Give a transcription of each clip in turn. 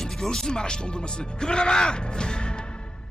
Şimdi görürsün Maraş dondurmasını. Kıpırdama!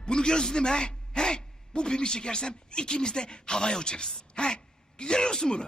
Bunu görürsün değil mi he? He? Bu filmi çekersem ikimiz de havaya uçarız. He? Görüyor musun bunu?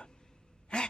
He?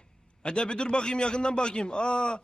Hadi bir dur bakayım yakından bakayım. Aa,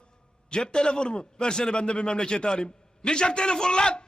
cep telefonu mu? Versene ben de bir memleket arayayım. Ne cep telefonu lan?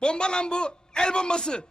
Bomba lan bu. El bombası.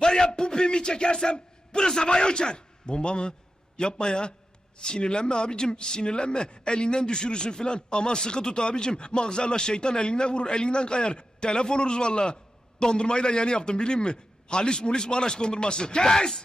Var ya bu filmi çekersem burası havaya uçar. Bomba mı? Yapma ya. Sinirlenme abicim sinirlenme. Elinden düşürürsün filan. Aman sıkı tut abicim. Magzarla şeytan elinden vurur elinden kayar. Telef oluruz valla. Dondurmayı da yeni yaptım bileyim mi? Halis mulis Maraş dondurması. Kes!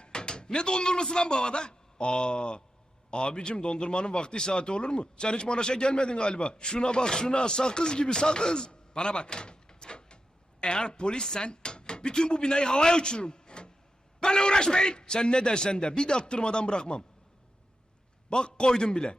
Ne dondurması lan bu havada? Aa, abicim dondurmanın vakti saati olur mu? Sen hiç Maraş'a gelmedin galiba. Şuna bak şuna sakız gibi sakız. Bana bak. Eğer polissen bütün bu binayı havaya uçururum. Benle uğraşmayın. Sen ne dersen de bir de attırmadan bırakmam. Bak koydum bile.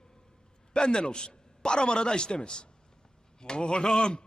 Benden olsun. Para mara da istemez. Oğlum.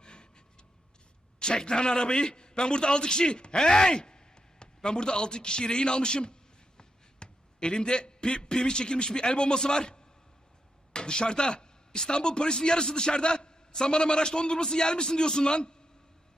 Çek lan arabayı. Ben burada altı kişi. Hey! Ben burada altı kişi rehin almışım. Elimde pi, pimi çekilmiş bir el bombası var. Dışarıda. İstanbul polisinin yarısı dışarıda. Sen bana Maraş dondurması yer misin diyorsun lan?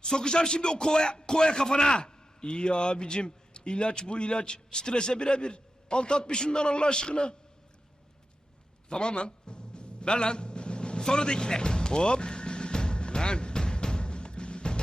Sokacağım şimdi o kovaya, kovaya kafana. İyi abicim. İlaç bu ilaç. Strese birebir. Alt at bir şundan Allah aşkına. Tamam lan. Ver lan. Sonra da ikile. Hop. Lan.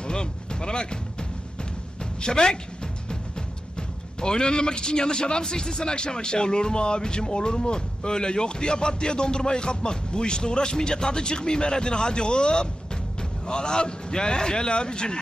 Oğlum bana bak. Şebek. Oyun oynamak için yanlış adam seçtin sen akşam akşam. Olur mu abicim olur mu? Öyle yok diye pat diye dondurmayı kapmak. Bu işte uğraşmayınca tadı çıkmayayım eredin. Hadi hop. Oğlum. Gel He? gel abicim.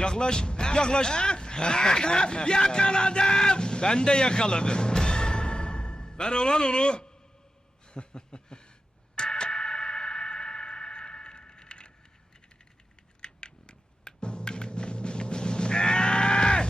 Yaklaş yaklaş. Yakaladım. Ben de yakaladım. Ver ulan onu. Ee!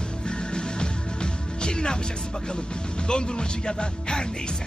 Şimdi ne yapacaksın bakalım? Dondurmacı ya da her neyse.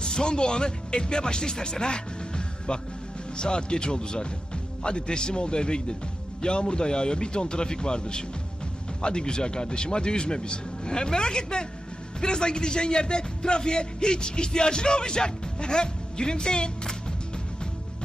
Son doğanı etmeye başla istersen ha. Bak saat geç oldu zaten. Hadi teslim oldu eve gidelim. Yağmur da yağıyor bir ton trafik vardır şimdi. Hadi güzel kardeşim hadi üzme bizi. He, Merak etme. Birazdan gideceğin yerde trafiğe hiç ihtiyacın olmayacak. Gülümseyin.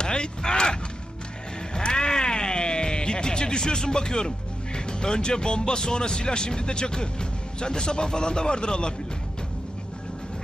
Hey. Ah! Hey! Gittikçe düşüyorsun bakıyorum. Önce bomba sonra silah şimdi de çakı. Sende sapan falan da vardır Allah bilir.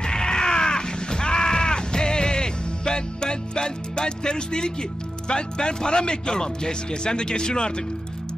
Ah! Ah! Hey, hey, hey! Ben ben ben ben terörist değilim ki. Ben ben param bekliyorum. Tamam kes kes sen de kes şunu artık.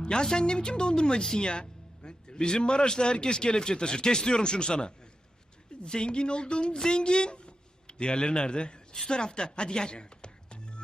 Ya sen ne biçim dondurmacısın ya? Bizim Maraş'ta herkes kelepçe taşır. Kes diyorum şunu sana. Zengin oldum zengin. Diğerleri nerede? Şu tarafta hadi gel.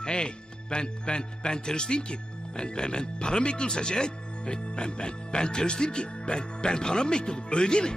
Hey ben ben ben terörist değilim ki. Ben ben ben param bekliyorum sadece. Evet. Evet, ben ben ben terörist değilim ki. Ben ben param bekliyorum. Öyle değil mi?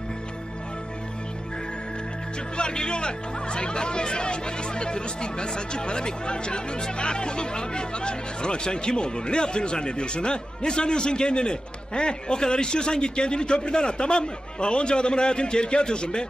Çıktılar geliyorlar. Saygılar abicim. Ben aslında terörist değilim. Ben sadece para bekliyorum. İçeri musun? Ah kolum abi. Bak şimdi ben... Bak sen kim olduğunu, ne yaptığını zannediyorsun ha? Ne sanıyorsun kendini? He? O kadar istiyorsan git kendini köprüden at tamam mı? Aa, onca adamın hayatını tehlikeye atıyorsun be.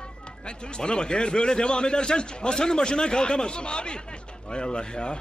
Bana bak eğer böyle devam edersen masanın başından kalkamazsın. Oğlum abi. Hay Allah ya.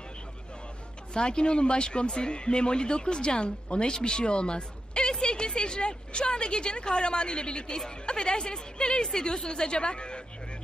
Sakin olun başkomiserim. Memoli 9 canlı. Ona hiçbir şey olmaz. Evet sevgili seyirciler, şu anda gecenin kahramanı ile birlikteyiz. Affedersiniz, neler hissediyorsunuz acaba?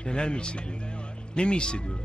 Neler mi hissediyor? Ne mi hissediyor?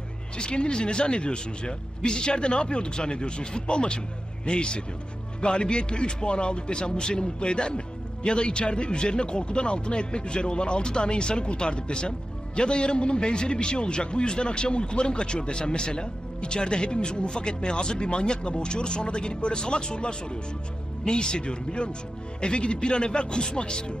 Siz kendinizi ne zannediyorsunuz ya? Biz içeride ne yapıyorduk zannediyorsunuz? Futbol maçı mı? Ne hissediyormuş? Galibiyetle 3 puan aldık desem bu seni mutlu eder mi? Ya da içeride üzerine korkudan altına etmek üzere olan 6 tane insanı kurtardık desem? Ya da yarın bunun benzeri bir şey olacak. Bu yüzden akşam uykularım kaçıyor desem mesela? İçeride hepimiz un ufak etmeye hazır bir manyakla boğuşuyoruz. Sonra da gelip böyle salak sorular soruyorsunuz. Ne hissediyorum biliyor musun? Eve gidip bir an evvel kusmak istiyorum.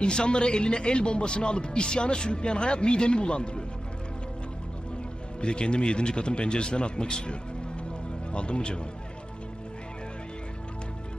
İnsanlara eline el bombasını alıp isyana sürükleyen hayat midemi bulandırıyor. Bir de kendimi yedinci katın penceresinden atmak istiyorum. Aldın mı cevabı?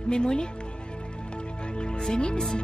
Memoli. Sen iyi misin?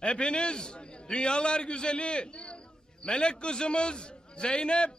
Hepiniz dünyalar güzeli melek kızımız Zeynep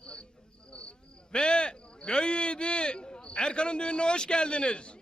ve Göğüydi Erkan'ın düğününe hoş geldiniz.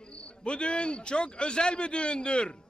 Bu düğün çok özel bir düğündür.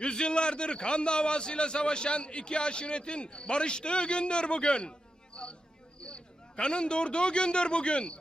Yüzyıllardır kan davasıyla savaşan iki aşiretin barıştığı gündür bugün. Kanın durduğu gündür bugün.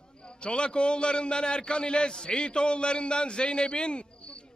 Çolak oğullarından Erkan ile Seyit oğullarından Zeynep'in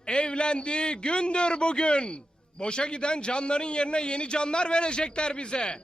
evlendiği gündür bugün. Boşa giden canların yerine yeni canlar verecekler bize.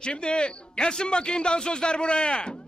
Şimdi gelsin bakayım dansözler buraya.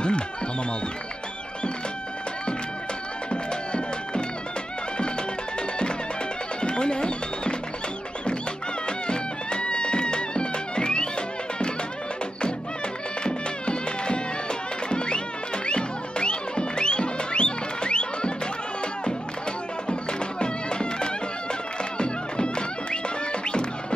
Aldın mı? Tamam aldım.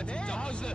Hadi daha hızlı.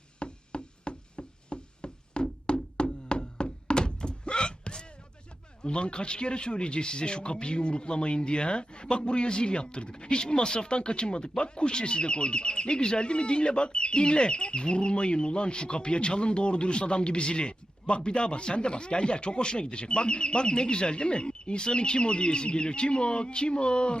Ulan kaç kere söyleyeceğiz size şu kapıyı yumruklamayın diye ha? Bak buraya zil yaptırdık. Hiçbir masraftan kaçınmadık. Bak kuş sesi de koyduk. Ne güzel değil mi? Dinle bak. Dinle. Vurmayın ulan şu kapıya. Çalın doğru dürüst adam gibi zili. Bak bir daha bas. Sen de bas. Gel gel. Çok hoşuna gidecek. Bak bak ne güzel değil mi? İnsanın kim o diyesi gelir. Kim o? Kim o?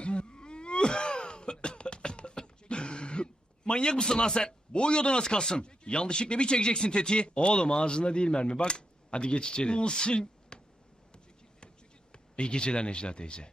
Manyak mısın lan sen? Boğuyordun az kalsın. Yanlışlıkla bir çekeceksin tetiği. Oğlum ağzına değil mermi. Bak. Hadi geç içeri. Olsun. İyi geceler Necla teyze.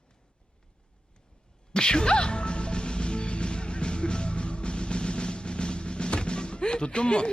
Tuttun mu?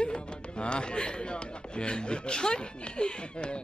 Ha. Geldik.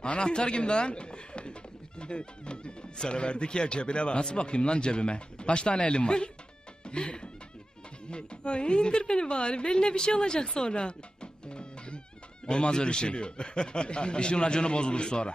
Anahtar kimde lan? Sana verdik ya cebine bak. Nasıl bakayım lan cebime? Kaç tane elim var? Ay indir beni bari. Beline bir şey olacak sonra. Olmaz öyle şey. İşin raconu bozulur sonra.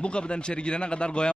Bu kapıdan içeri girene kadar goyam